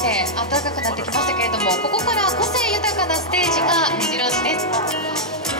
して暖かくなってきましたけれどもここから個性豊かなステージが目白押しです。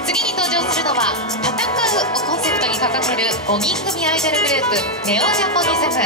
次に登場するのは「戦う」をコンセプトに掲げる5人組アイドルグループネオジャポニズム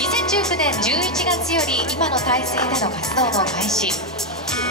2019年11月より今の体制での活動を開始。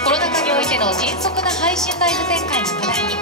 コロナ禍においての迅速な配信ライブ展開の課題に。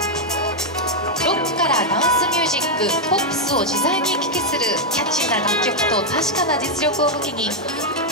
ロックからダンスミュージックポップスを自在に行き来するキャッチーな楽曲と確かな実力を武器に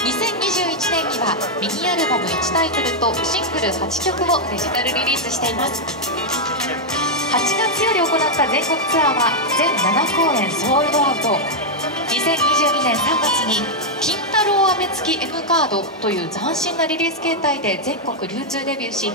2021年にはミニアルバム1タイトルとシングル8曲をデジタルリリースしています。8月より行った全国ツアーは全7公演ソールドアウト。2022年3月に「金太郎飴付き M カード」という斬新なリリース形態で全国流通デビューし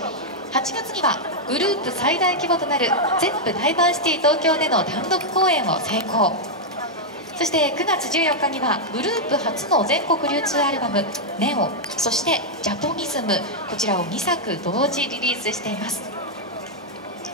8月にはグループ最大規模となる ZEP ダイバーシティ東京での単独公演を成功そして9月14日にはグループ初の全国流通アルバム「ネオ」そして「ジャポニズム」こちらを2作同時リリースしています。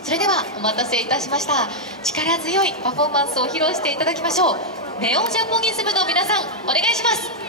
それではお待たせいたしました。力強いパフォーマンスを披露していただきましょう。ネオジャポニズムの皆さんお願いします。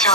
し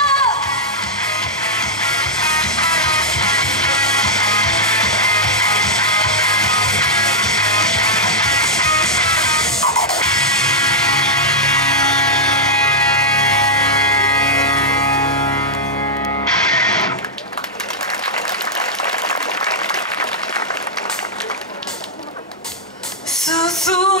fool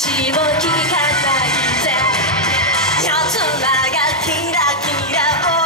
私を聞かないで。らがキラキラを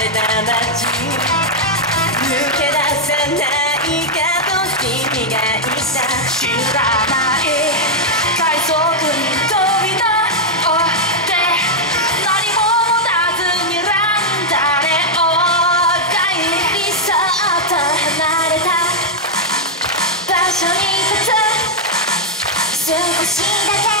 少しだけ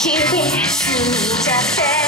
She'll be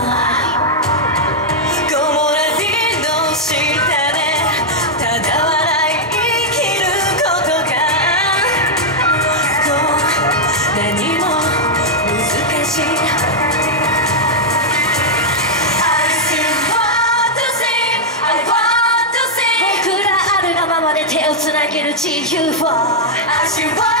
what you want as you want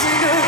to go.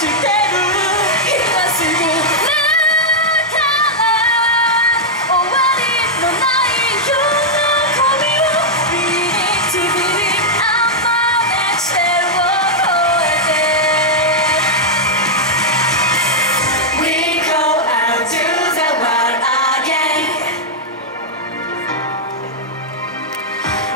してる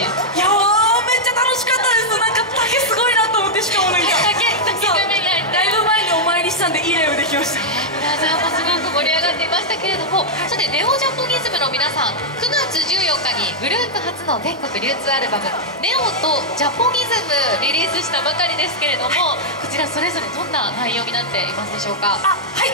いやーめっちゃ楽しかったです。なんか竹すごいなと思ってしかもなんか。竹竹そう。組がいてライブ前にお参りしたんでいいライブできました皆さんもすごく盛り上がっていましたけれどもさてネオジャポニズムの皆さん9月14日にグループ初の全国流通アルバム「ネオとジャポニズム」リリースしたばかりですけれどもこちらそれぞれどんな内容になっていますでしょうか？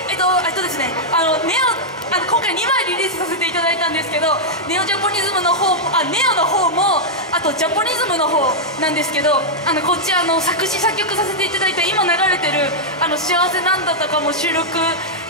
えっとえっとですねあのネオあの今回2枚リリースさせていただいたんですけどネオジャポニズムの方あネオの方もあとジャポニズムの方なんですけどあのこっちあの作詞作曲させていただいた今流れてる「あの幸せなんだ」とかも収録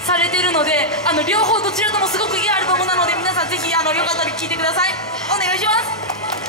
されてるのであの両方どちらともすごくいいアルバムなので皆さんぜひあのよかったら聴いてください。お願いします。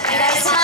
お願いします。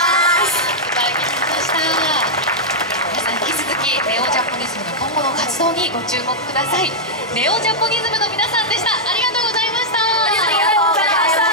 皆さん引き続きネオジャポニズムの今後の活動にご注目ください。ネオジャポニズムの皆さんでした。ありがとうございました。ありがとうございました。あ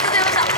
りがとうございました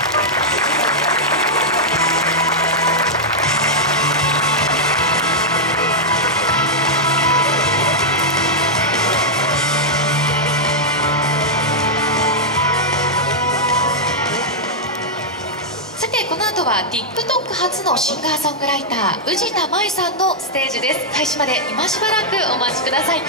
さてこの後は TikTok 初のシンガーソングライター宇治田舞さんのステージです。開始まで今しばらくお待ちください。